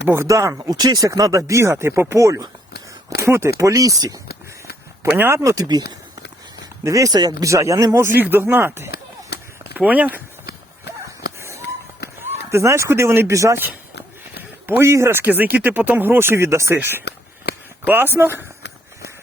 Богдан, учись, як треба бігати по полю. Фу ти, по лісі. Понятно тобі? Дивися, як біжать, я не можу їх догнати. Поняв? Ти знаєш, куди вони біжать? По іграшки, за які ти потім гроші віддасиш. Класно?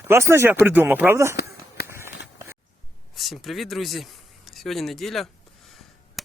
Класно ж я придумав, правда? Всім привіт, друзі! Сьогодні неділя.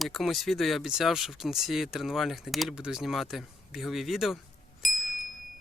В якомусь відео я обіцяв, що в кінці тренувальних неділь буду знімати бігові відео.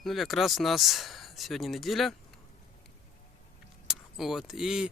Ну, якраз у нас сьогодні неділя. От, і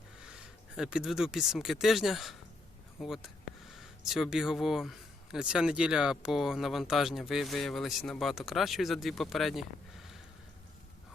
е, підведу підсумки тижня от, цього бігового. Ця неділя по навантаженню виявилася набагато кращою за дві попередні.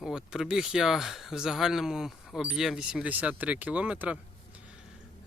От, пробіг я в загальному об'єм 83 кілометра.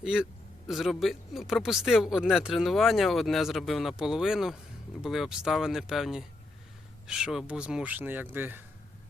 І зроби... ну, пропустив одне тренування, одне зробив наполовину. Були обставини певні, що був змушений якби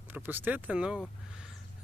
пропустити. Ну,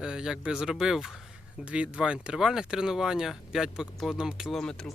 е, якби зробив дві, два інтервальних тренування, 5 по, по одному кілометру.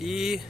І,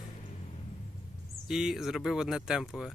і зробив одне темпове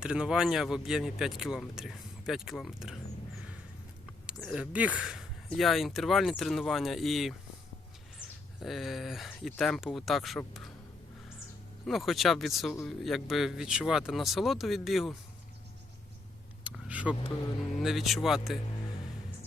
тренування в об'ємі 5 кілометрів. 5 кілометрів. Е, Біг я інтервальні тренування і е, і темпову так, щоб ну, хоча б відсу- якби відчувати насолоду від бігу, щоб е, не відчувати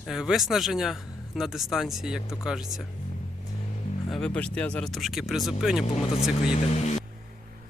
е, виснаження на дистанції, як то кажеться. Е, Вибачте, я зараз трошки призупиню, бо мотоцикл їде.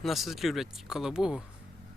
Нас тут люблять коло Богу,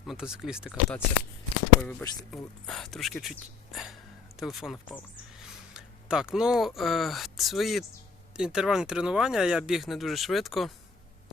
мотоциклісти кататися. Ой, вибачте, трошки чуть телефон впав. Так, ну е, свої інтервальні тренування я біг не дуже швидко.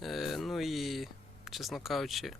Е, ну і, чесно кажучи,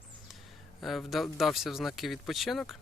вда- вдався в знаки відпочинок.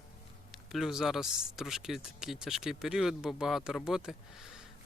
Плюс зараз трошки такий тяжкий період, бо багато роботи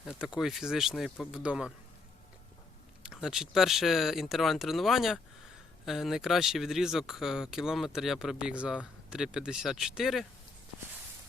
е, такої фізичної вдома. Значить, перше інтервальне тренування. е, Найкращий відрізок е, кілометр я пробіг за 3,54.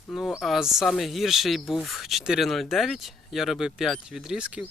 Ну, а самий гірший був 4,09. Я робив 5 відрізків.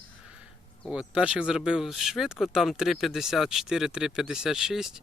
От, перших зробив швидко, там 3,54, 3,56.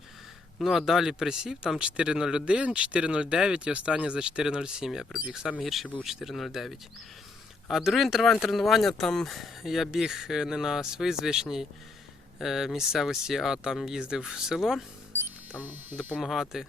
Ну а далі присів, там 4,01, 4,09 і останнє за 4,07 я пробіг. Саме гірший був 4,09. А друге інтервальне тренування там я біг е, не на своїй звичній е, місцевості, а там їздив в село там допомагати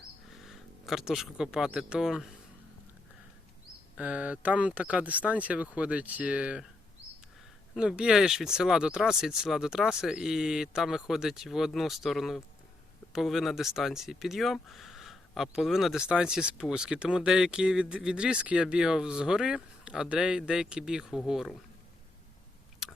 картошку копати, то е, там така дистанція виходить. Ну, бігаєш від села до траси, від села до траси, і там виходить в одну сторону половина дистанції підйом, а половина дистанції спуск. І тому деякі відрізки я бігав згори, а де- деякі біг вгору.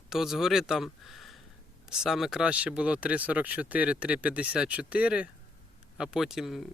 То згори там саме краще було 3,44, 3,54, а потім,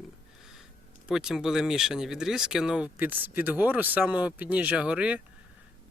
потім були мішані відрізки. Ну, під, під гору, з самого підніжжя гори,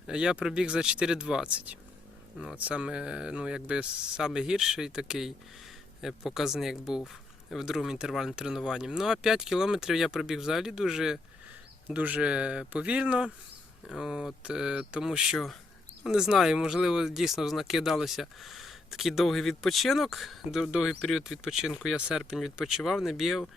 я пробіг за 4,20. Ну, от саме, ну, якби саме гірший такий е, показник був в другому інтервальному тренуванні. Ну, а 5 кілометрів я пробіг взагалі дуже, дуже повільно. От, е, тому що, ну, не знаю, можливо, дійсно накидалося такий довгий відпочинок. Довгий період відпочинку я серпень відпочивав, не бігав.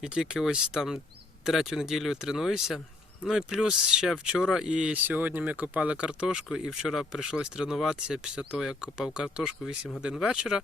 І тільки ось там третю неділю тренуюся. Ну і плюс ще вчора і сьогодні ми копали картошку, і вчора прийшлось тренуватися після того, як копав картошку 8 годин вечора.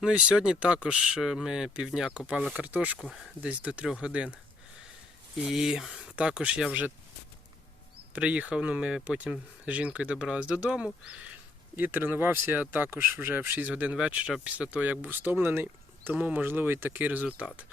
Ну і сьогодні також е, ми півдня копали картошку десь до 3 годин. І також я вже приїхав, ну ми потім з жінкою добрались додому. І тренувався я також вже в 6 годин вечора після того, як був стомлений. Тому можливо і такий результат.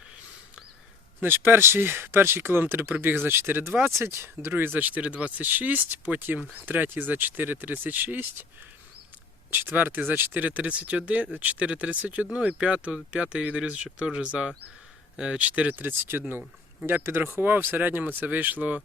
Значить, перший, перший кілометр пробіг за 4,20, другий за 4,26, потім третій за 4,36, четвертий за 4,31, 4,31 і п'ятий, п'ятий теж за е, 4,31. Я підрахував, в середньому це вийшло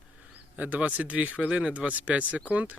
е, 22 хвилини 25 секунд.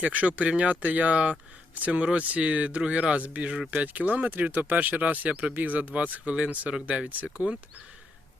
Якщо порівняти, я в цьому році другий раз біжу 5 кілометрів, то перший раз я пробіг за 20 хвилин 49 секунд.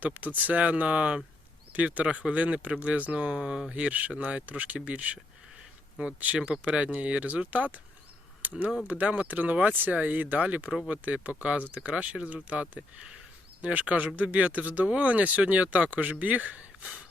Тобто це на півтора хвилини приблизно гірше, навіть трошки більше. От, чим попередній результат. Ну, будемо тренуватися і далі пробувати показувати кращі результати. Ну, я ж кажу, буду бігати в задоволення. Сьогодні я також біг.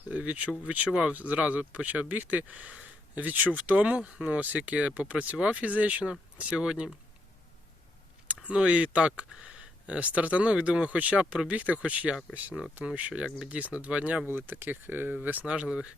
відчув, відчував, зразу почав бігти, відчув втому, ну, оскільки я попрацював фізично сьогодні. Ну і так, е, стартанув і думаю, хоча б пробігти хоч якось. Ну, тому що якби дійсно два дня були таких е, виснажливих,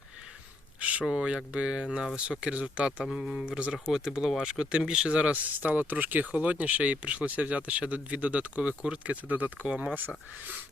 що якби на високий результат там розраховувати було важко. Тим більше зараз стало трошки холодніше і прийшлося взяти ще дві додаткові куртки, це додаткова маса.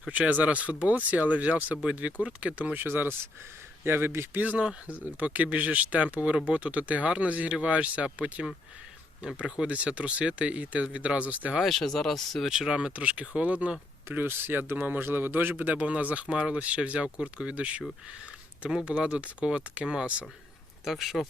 Хоча я зараз в футболці, але взяв з собою дві куртки, тому що зараз я вибіг пізно. Поки біжиш темпову роботу, то ти гарно зігріваєшся, а потім е, приходиться трусити і ти відразу встигаєш. А зараз вечорами трошки холодно. Плюс я думав, можливо, дощ буде, бо в нас захмарилось, ще взяв куртку від дощу. Тому була додаткова така маса. Так що,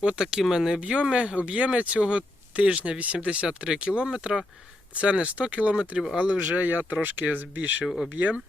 от такі в мене об'єми. Об'єми цього тижня 83 кілометра. Це не 100 кілометрів, але вже я трошки збільшив об'єм.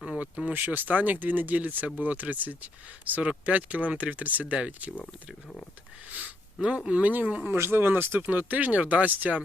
От, тому що останніх дві неділі це було 30, 45 кілометрів, 39 кілометрів. От. Ну, мені, можливо, наступного тижня вдасться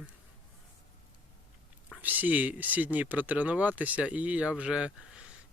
всі, всі дні протренуватися, і я вже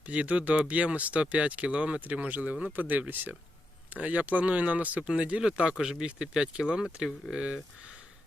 підійду до об'єму 105 кілометрів, можливо. Ну, подивлюся. Е, Я планую на наступну неділю також бігти 5 кілометрів. Е,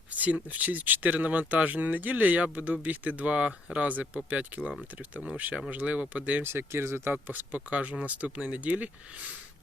В ці в 4 навантажені неділі я буду бігти два рази по 5 кілометрів. Тому ще, можливо, подивимося, який результат покажу наступної неділі.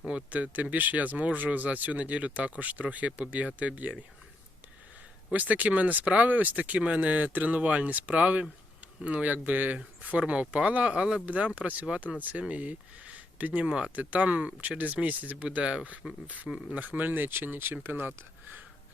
От, е, тим більше я зможу за цю неділю також трохи побігати об'ємів. Ось такі в мене справи, ось такі в мене тренувальні справи. Ну, якби форма впала, але будемо працювати над цим і піднімати. Там через місяць буде на Хмельниччині чемпіонат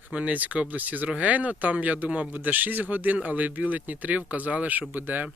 Хмельницької області з Рогейно. Там, я думав, буде 6 годин, але в бюлетні 3 вказали, що буде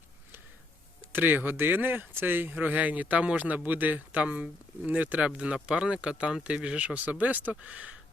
3 години цей Рогейні. Там можна буде, там не треба буде напарника, там ти біжиш особисто.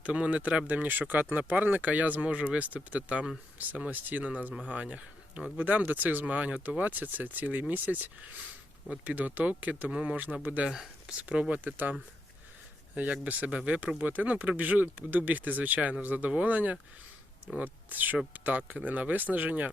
Тому не треба мені шукати напарника, я зможу виступити там самостійно на змаганнях. От будемо до цих змагань готуватися, це цілий місяць от підготовки, тому можна буде спробувати там якби себе випробувати. Ну, пробіжу, буду бігти, звичайно, задоволення, от, щоб так, не на виснаження,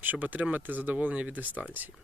щоб отримати задоволення від дистанції.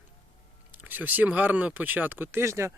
Все, всім гарного початку тижня.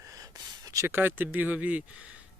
Чекайте бігові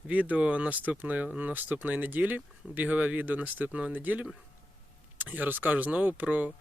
відео наступної, наступної неділі. Бігове відео наступної неділі. Я розкажу знову про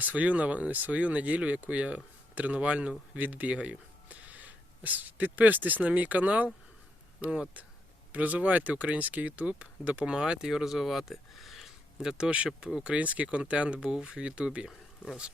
свою, свою неділю, яку я тренувальну відбігаю. Підписуйтесь на мій канал. От. Розвивайте український YouTube, допомагайте його розвивати. Для того, щоб український контент був в Ютубі.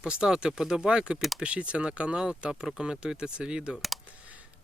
Поставте вподобайку, підпишіться на канал та прокоментуйте це відео.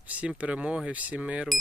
Всім перемоги, всім миру.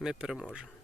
Ми переможемо.